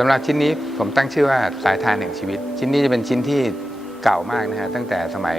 สำหรับชิ้นนี้ผมตั้งชื่อว่าสายทานแห่งชีวิต ชิ้นนี้จะเป็นชิ้นที่เก่ามากนะฮะตั้งแต่สมัย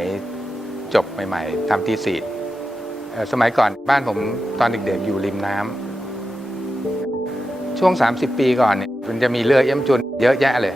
จบใหม่ๆทำทีสีสมัยก่อนบ้านผมตอนเด็กๆอยู่ริมน้ำช่วง 30 ปีก่อนเนี่ยมันจะมีเรือเอี้ยมจุนเยอะแยะเลย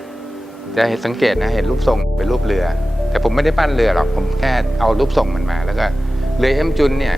จะเห็นสังเกตนะเห็นรูปทรงเป็นรูปเรือ แต่ผมไม่ได้ปั้นเรือหรอกผมแค่เอารูปทรงมันมา แล้วก็เรือเอี้ยมจุนเนี่ย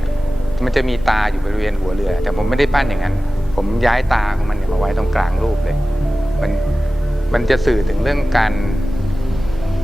มันจะมีตาอยู่บริเวณหัวเรือ แต่ผมไม่ได้ปั้นอย่างนั้น ผมย้ายตาของมันเนี่ยมาไว้ตรงกลางรูปเลย มันมันจะสื่อถึงเรื่องการ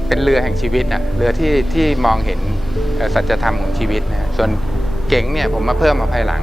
เป็นเรือแห่งชีวิตอะเรือที่ที่มองเห็นสัจธรรมของชีวิตนะส่วนเก๋งเนี่ยผมมาเพิ่มมาภายหลัง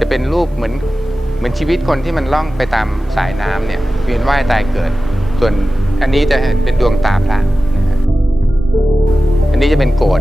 จะเป็นรูปเหมือนเหมือนชีวิตคนที่มันล่องไปตามสายน้ำเนี่ยเวียนว่ายตายเกิด ส่วนอันนี้จะเป็นดวงตาพระอันนี้จะเป็นโกด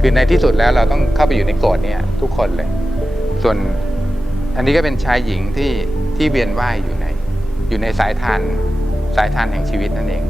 คือในที่สุดแล้วเราต้องเข้าไปอยู่ในโกดเนี่ยทุกคนเลย ส่วนอันนี้ก็เป็นชายหญิงที่ที่เวียนว่ายอยู่ใน อยู่ในสายทานสายทานแห่งชีวิตนั่นเอง